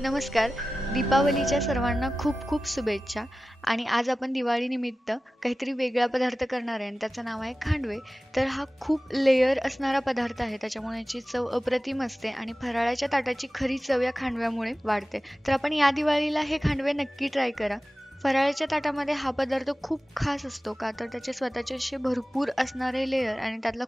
नमस्कार. दीपावलीच्या सर्वांना खूप खूप शुभेच्छा. आणि आज आपण दिवाळीनिमित्त काहीतरी वेगळा पदार्थ करणार आहे आणि त्याचं नाव आहे खांडवे. तर हा खूप लेयर असणारा पदार्थ आहे. त्याच्यामुळे याची चव अप्रतिम असते आणि फराळाच्या ताटाची खरी चव या खांडव्यामुळे वाढते. तर आपण या दिवाळीला हे खांडवे नक्की ट्राय करा. फराळाच्या ताटामध्ये हा पदार्थ खूप खास असतो का? तर त्याचे स्वतःचे असे भरपूर असणारे लेयर आणि त्यातला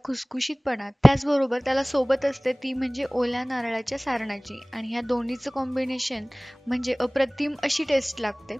खुसखुशीतपणा. त्याचबरोबर त्याला सोबत असते ती म्हणजे ओल्या नारळाच्या सारणाची. आणि ह्या दोन्हीचं कॉम्बिनेशन म्हणजे अप्रतिम अशी टेस्ट लागते.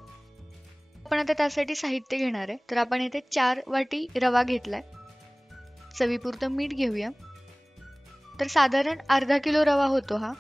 आपण आता त्यासाठी साहित्य घेणार आहे. तर आपण इथे चार वाटी रवा घेतलाय. चवीपुरतं मीठ घेऊया. तर साधारण अर्धा किलो रवा होतो हा.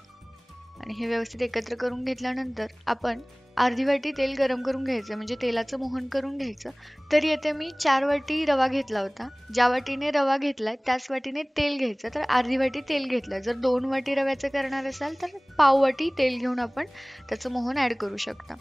आणि हे व्यवस्थित एकत्र करून घेतल्यानंतर आपण अर्धी वाटी तेल गरम करून घ्यायचं म्हणजे तेलाचं मोहन करून घ्यायचं. तर येथे मी चार वाटी रवा घेतला होता. ज्या वाटीने रवा घेतलाय त्याच वाटीने तेल घ्यायचं. तर अर्धी वाटी तेल घेतलं. जर दोन वाटी रव्याचं करणार असाल तर पाव वाटी तेल घेऊन आपण त्याचं मोहन ॲड करू शकता.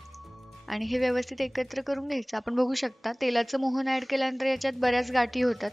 आणि हे व्यवस्थित एकत्र करून घ्यायचं. आपण बघू शकता तेलाचं मोहन ॲड केल्यानंतर याच्यात बऱ्याच गाठी होतात.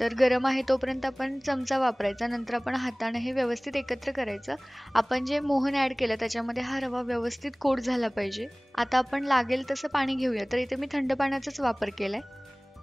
तर गरम आहे तोपर्यंत आपण चमचा वापरायचा नंतर आपण हाताने हे व्यवस्थित एकत्र करायचं. आपण जे मोहन ॲड केलं त्याच्यामध्ये हा रवा व्यवस्थित कोट झाला पाहिजे. आता आपण लागेल तसं पाणी घेऊया. तर इथे मी थंड पाण्याचाच वापर केला आहे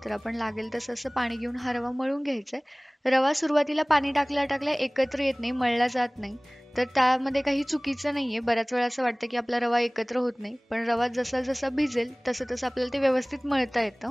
तर आपण लागेल तसं असं पाणी घेऊन हा रवा मळून घ्यायचा आहे रवा सुरुवातीला पाणी टाकल्या टाकल्या एकत्र येत नाही मळला जात नाही. तर त्यामध्ये काही चुकीचं नाही आहे बऱ्याच वेळा असं वाटतं की आपला रवा एकत्र होत नाही. पण रवा जसा जसा भिजेल तसं तसं आपल्याला ते व्यवस्थित मळता येतं.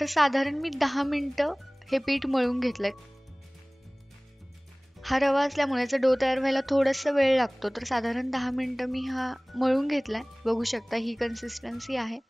तर साधारण मी दहा मिनटं हे पीठ मळून घेतलंय. हा रवा असल्यामुळे याचा डो तयार व्हायला थोडासा वेळ लागतो. तर साधारण दहा मिनटं मी हा मळून घेतलाय. बघू शकता ही कन्सिस्टन्सी आहे.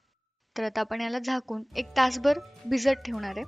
तर आता आपण याला झाकून एक तासभर भिजत ठेवणार आहे.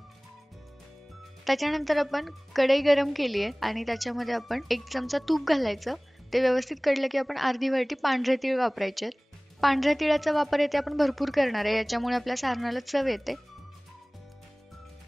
त्याच्यानंतर आपण कढई गरम केली आहे आणि त्याच्यामध्ये आपण एक चमचा तूप घालायचं. ते व्यवस्थित कळलं की आपण अर्धी वाटी पांढरे तीळ वापरायचे आहेत. पांढऱ्या तिळाचा वापर येथे आपण भरपूर करणार आहे. याच्यामुळे आपल्या सारणाला चव येते.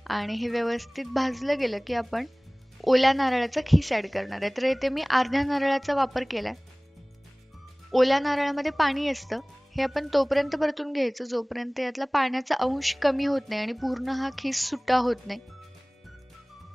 आणि हे व्यवस्थित भाजलं गेलं की आपण ओल्या नारळाचा खीस ॲड करणार आहे. तर इथे मी अर्ध्या नारळाचा वापर केला आहे ओल्या नारळामध्ये पाणी असतं. हे आपण तोपर्यंत परतून घ्यायचं जोपर्यंत यातला पाण्याचा अंश कमी होत नाही आणि पूर्ण हा खीस सुट्टा होत नाही.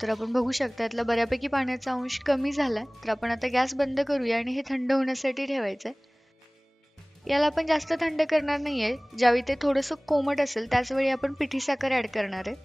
तर आपण बघू शकता यातला बऱ्यापैकी पाण्याचा अंश कमी झाला तर आपण आता गॅस बंद करूया आणि हे थंड होण्यासाठी ठेवायचं आहे याला आपण जास्त थंड करणार नाही आहे ज्यावेळी ते थोडंसं कोमट असेल त्याचवेळी आपण पिठी साखर ॲड करणार आहे.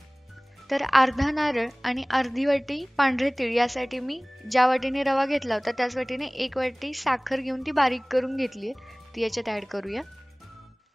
तर अर्धा नारळ आणि अर्धी वाटी पांढरे तीळ यासाठी मी ज्या वाटीने रवा घेतला होता त्याच वाटीने एक वाटी साखर घेऊन ती बारीक करून घेतली आहे. ती याच्यात ॲड करूया.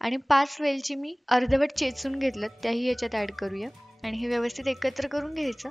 आणि पाच वेलची मी अर्धवट चेचून घेतलं त्याही याच्यात ॲड करूया. आणि हे व्यवस्थित एकत्र करून घ्यायचं.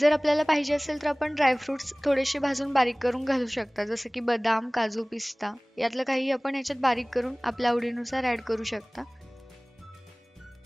जर आपल्याला पाहिजे असेल तर आपण ड्रायफ्रुट्स थोडेसे भाजून बारीक करून घालू शकता जसं की बदाम काजू पिस्ता यातलं काही आपण याच्यात बारीक करून आपल्या आवडीनुसार ॲड करू शकता.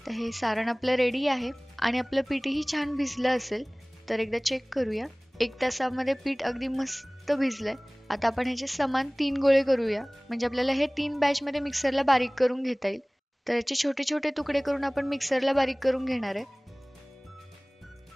तर हे सारण आपलं रेडी आहे. आणि आपलं पीठही छान भिजलं असेल तर एकदा चेक करूया. एक तासामध्ये पीठ अगदी मस्त भिजलं आहे आता आपण ह्याचे समान तीन गोळे करूया. म्हणजे आपल्याला हे तीन बॅचमध्ये मिक्सरला बारीक करून घेता येईल. तर याचे छोटे छोटे तुकडे करून आपण मिक्सरला बारीक करून घेणार आहे.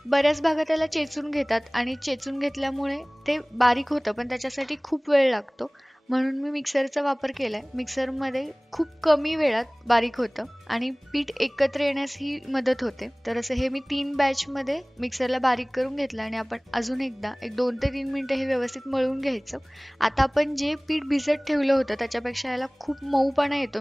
बऱ्याच भागात त्याला चेचून घेतात आणि चेचून घेतल्यामुळे ते बारीक होतं पण त्याच्यासाठी खूप वेळ लागतो. म्हणून मी मिक्सरचा वापर केलाय. मिक्सरमध्ये खूप कमी वेळात बारीक होतं आणि पीठ एकत्र येण्यास ही मदत होते. तर असं हे मी तीन बॅचमध्ये मिक्सरला बारीक करून घेतलं आणि आपण अजून एकदा एक दोन ते तीन मिनटं हे व्यवस्थित मळून घ्यायचं. आता आपण जे पीठ भिजत ठेवलं होतं त्याच्यापेक्षा याला खूप मऊपणा येतो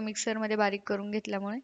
मिक्सरमध्ये बारीक करून घेतल्यामुळे.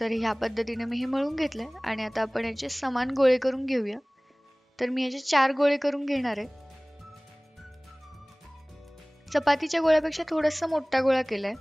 तर ह्या पद्धतीने मी हे मळून घेतलंय आणि आता आपण याचे समान गोळे करून घेऊया. तर मी याचे चार गोळे करून घेणार आहे. चपातीच्या गोळ्यापेक्षा थोडासा मोठा गोळा केलाय.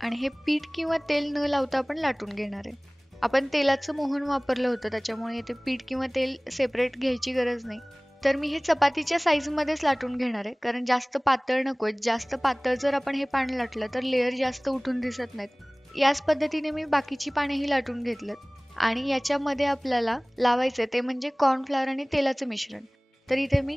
आणि हे पीठ किंवा तेल न लावता आपण लाटून घेणार आहे. आपण तेलाचं मोहन वापरलं होतं त्याच्यामुळे इथे पीठ किंवा तेल सेपरेट घ्यायची गरज नाही. तर मी हे चपातीच्या साईजमध्येच लाटून घेणार आहे. कारण जास्त पातळ नको जास्त पातळ जर आपण हे पाणी लाटलं तर लेअर जास्त उठून दिसत नाहीत. याच पद्धतीने मी बाकीची पानेही लाटून घेतलं. आणि याच्यामध्ये आपल्याला लावायचं ते म्हणजे कॉर्नफ्लॉवर आणि तेलाचं मिश्रण. तर इथे मी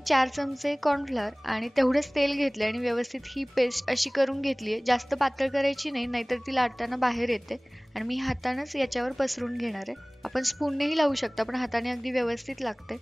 चार चमचे कॉर्नफ्लॉवर आणि तेवढंच तेल घेतलं आणि व्यवस्थित ही पेस्ट अशी करून घेतली आहे. जास्त पातळ करायची नाही नाहीतर ती लाटताना बाहेर येते. आणि मी हातानंच याच्यावर पसरून घेणार आहे. आपण स्पूननेही लावू शकता पण हाताने अगदी व्यवस्थित लागते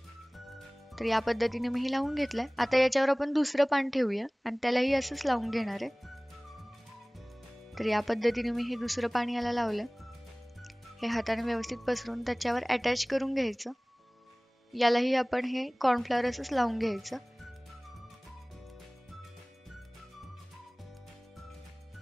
तर या पद्धतीने मी ही लावून आहे आता याच्यावर आपण दुसरं पान ठेवूया आणि त्यालाही असंच लावून घेणार आहे. तर या पद्धतीने मी हे दुसरं पाणी याला लावलं. हे हाताने व्यवस्थित पसरून त्याच्यावर अटॅच करून घ्यायचं. यालाही आपण हे कॉर्नफ्लॉवर असंच लावून घ्यायचं.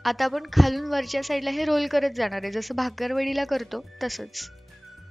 आता आपण खालून वरच्या साईडला हे रोल करत जाणार आहे. जसं भाकरवडीला करतो तसंच.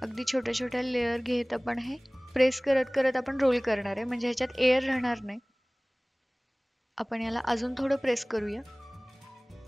अगदी छोट्या छोट्या लेअर घेत आपण हे प्रेस करत करत आपण रोल करणार आहे. म्हणजे ह्याच्यात एअर राहणार नाही. आपण याला अजून थोडं प्रेस करूया.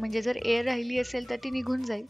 म्हणजे जर एअर राहिली असेल तर ती निघून जाईल.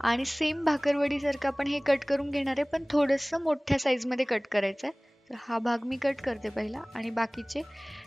आणि सेम भाकरवडीसारखं आपण हे कट करून घेणार आहे पण थोडंसं मोठ्या साईजमध्ये कट करायचं आहे. तर हा भाग मी कट करते पहिला आणि बाकीचे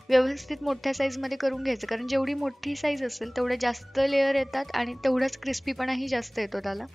व्यवस्थित मोठ्या साईजमध्ये करून घ्यायचं. कारण जेवढी मोठी साईज असेल तेवढ्या जास्त लेअर येतात आणि तेवढाच क्रिस्पीपणाही जास्त येतो त्याला.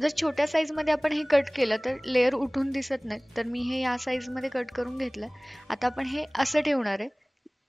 जर छोट्या साईजमध्ये आपण हे कट केलं तर लेअर उठून दिसत नाहीत तर मी हे या साईजमध्ये कट करून घेतलं. आता आपण हे असं ठेवणार आहे.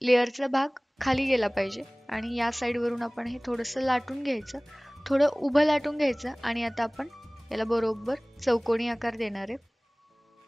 लेअरचा भाग खाली गेला पाहिजे. आणि या साईडवरून आपण हे थोडंसं लाटून घ्यायचं. थोडं उभं लाटून घ्यायचं. आणि आता आपण याला बरोबर चौकोनी आकार देणार आहे.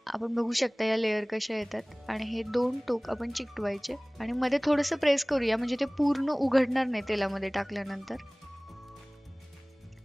आपण बघू शकता या लेअर कशा येतात. आणि हे दोन टोक आपण चिकटवायचे. आणि मध्ये थोडंसं प्रेस करूया. म्हणजे ते पूर्ण उघडणार नाही तेलामध्ये टाकल्यानंतर.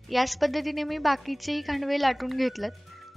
याच पद्धतीने मी बाकीचेही खांडवे लाटून घेतलं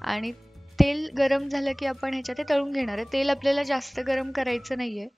आणि तेल गरम झालं की आपण ह्याच्यात ते तळून घेणार आहे. तेल आपल्याला जास्त गरम करायचं नाही आहे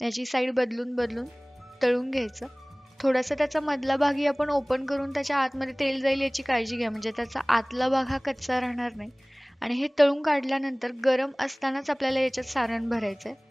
याची साईड बदलून बदलून तळून घ्यायचं. थोडासा त्याचा मधला भागही आपण ओपन करून त्याच्या आतमध्ये तेल जाईल याची काळजी घ्या. म्हणजे त्याचा आतला भाग हा कच्चा राहणार नाही. आणि हे तळून काढल्यानंतर गरम असतानाच आपल्याला याच्यात सारण भरायचं आहे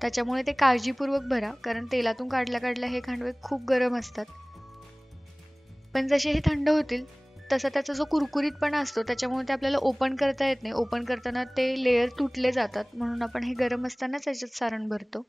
त्याच्यामुळे ते काळजीपूर्वक भरा. कारण तेलातून काढल्या काढल्या हे खांडवे खूप गरम असतात. पण जसे हे थंड होतील तसा त्याचा जो कुरकुरीतपणा असतो त्याच्यामुळे ते आपल्याला ओपन करता येत नाही. ओपन करताना ते लेयर तुटले जातात. म्हणून आपण हे गरम असतानाच याच्यात सारण भरतो.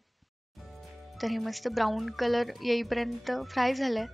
तर हे मस्त ब्राऊन कलर येईपर्यंत फ्राय झालं आहे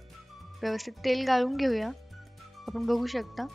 व्यवस्थित तेल गाळून घेऊया. आपण बघू शकता.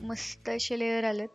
मस्त असे लेअर आलेत.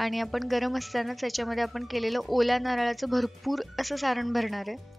आणि आपण गरम असतानाच याच्यामध्ये आपण केलेलं ओल्या नारळाचं भरपूर असं सारण भरणार आहे.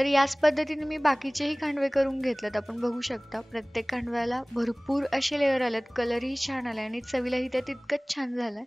तर याच पद्धतीने मी बाकीचेही खांडवे करून घेतलेत. आपण बघू शकता प्रत्येक खांडव्याला भरपूर असे लेअर आलेत. कलरही छान आला आणि चवीलाही त्या तितकंच छान झालं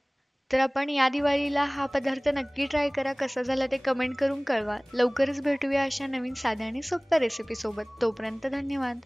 तर आपण या दिवाळीला हा पदार्थ नक्की ट्राय करा. कसा झाला ते कमेंट करून कळवा. लवकरच भेटूया अशा नवीन साध्या आणि सोप्या रेसिपीसोबत तोपर्यंत धन्यवाद.